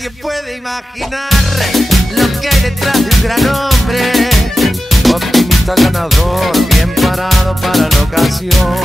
Nadie puede imaginar lo que hay detrás de un gran hombre. Optimista ganador, bien parado para la ocasión.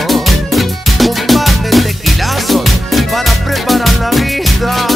Un par de tequilazos para preparar la vista.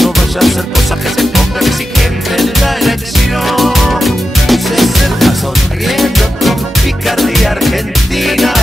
No vaya a ser cosa que se ponga exigente en la elección. Se acerca sonriendo con picardía argentina.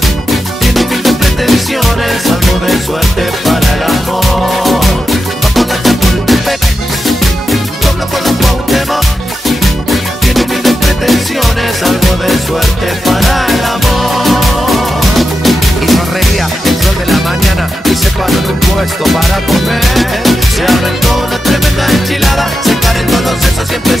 siempre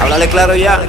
Háblale claro ya.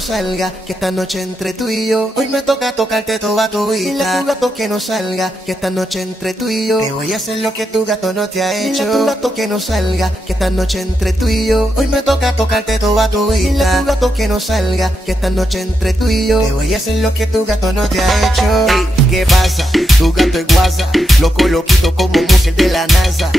No salga, que esta noche entre tú y yo. Hoy me toca tocarte toda tu vida. Dile a tu gato que no salga, que esta noche entre tú y yo. Te voy a hacer lo que tu gato no te ha hecho. Dile a tu gato que no salga, que esta noche entre tú y yo. Hoy me toca tocarte toda tu vida. Dile a tu gato que no salga, que esta noche entre tú y yo. Te voy a hacer lo que tu gato no te ha hecho. ¿Qué pasa? Tu gato es guasa, loco loquito como música de la NASA.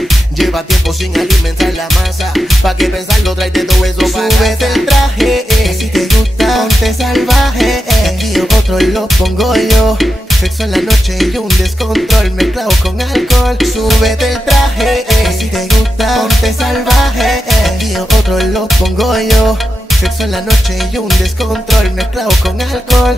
Lleva tiempo sin alimentar la masa. Pa' que pensarlo, tráete todo eso pa' Súbete el traje, eh, si te gusta, ponte salvaje. Eh. Aquí otro lo pongo yo. Sexo en la noche y un descontrol mezclado con alcohol. Súbete el traje, eh, si te gusta, ponte salvaje. Eh. Aquí otro lo pongo yo. Sexo en la noche y un descontrol mezclado con alcohol.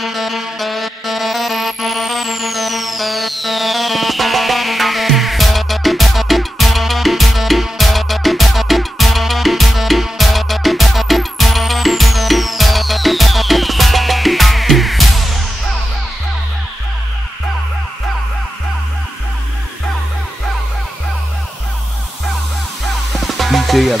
See ya.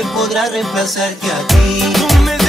Quien podrá reemplazarte a ti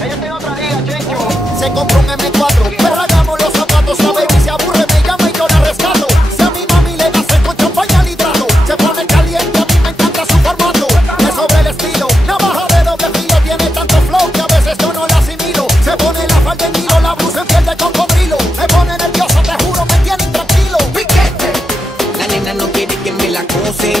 no quiere que me la cosen,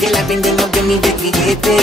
que la venden no de mi billete.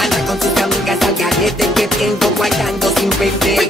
Anda con sus amigas al gallete que tengo guayando sin perder.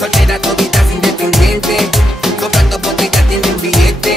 Soltera todita independiente, comprando botellas tienen billete.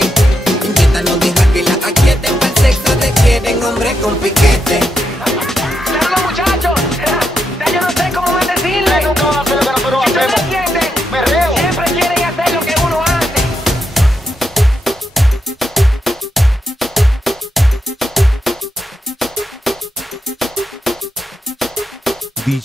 Intentan no dejar que la aquieten, para sexo te quieren hombre con piquete.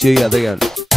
DJ Adrián.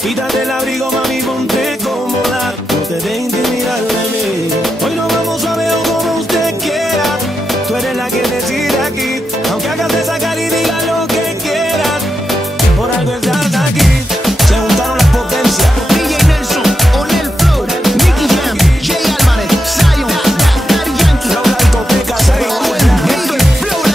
Quítate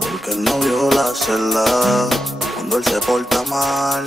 porque el novio la cela. Cuando él se porta mal,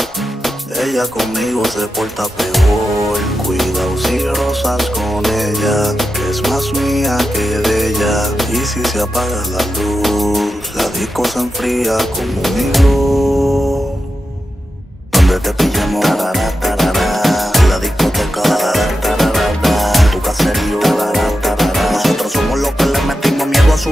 ella conmigo se porta peor. Cuidado si rosas con ella, que es más mía que de ella. Y si se apaga la luz, la disco se enfría como un. Donde te pillamos,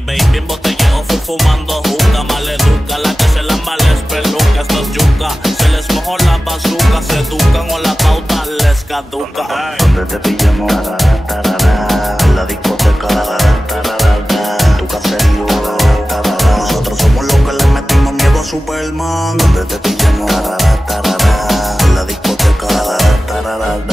baby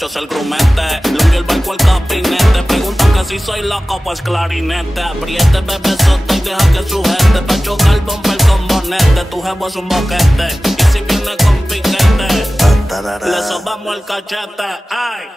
Muchachos el grumete. Le envío el barco al capinete Preguntan que si soy loco pues clarinete. Apriete bebé sota y deja que sujete Pa' chocar bomba el combonete Tu jevo es un boquete Y si viene con piquete Le sobamos el cachete Ay.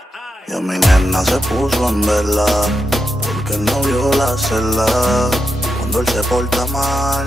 Y a mi nena se puso en vela, porque el novio la cela. Cuando él se porta mal,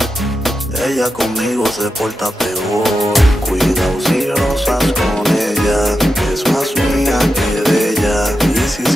ella conmigo se porta peor. Cuidado si rosas con ella, es más mía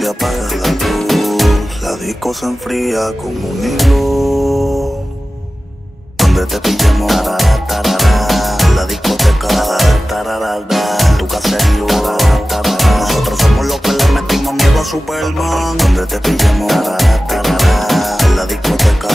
se apaga la luz, la disco se enfría como un hilo. Donde te pillamos, tarara, tarara, en la discoteca, en tu caserío. Nosotros somos los que le metimos miedo a Superman. Donde te pillamos, tarara, tarara, en la discoteca,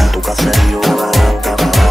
en tu caserío.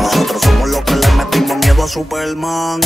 Nosotros somos los que le metimos miedo a Superman.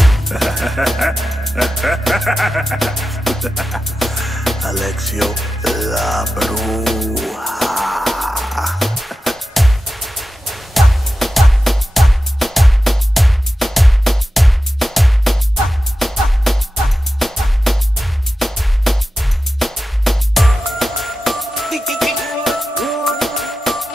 Alexio, la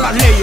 las leyes.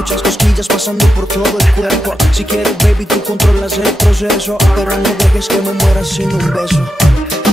Muchas cosquillas pasando por todo el cuerpo. Si quieres baby tú controlas el proceso. Pero no dejes que me muera sin un beso.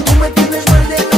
Tú me tienes mal de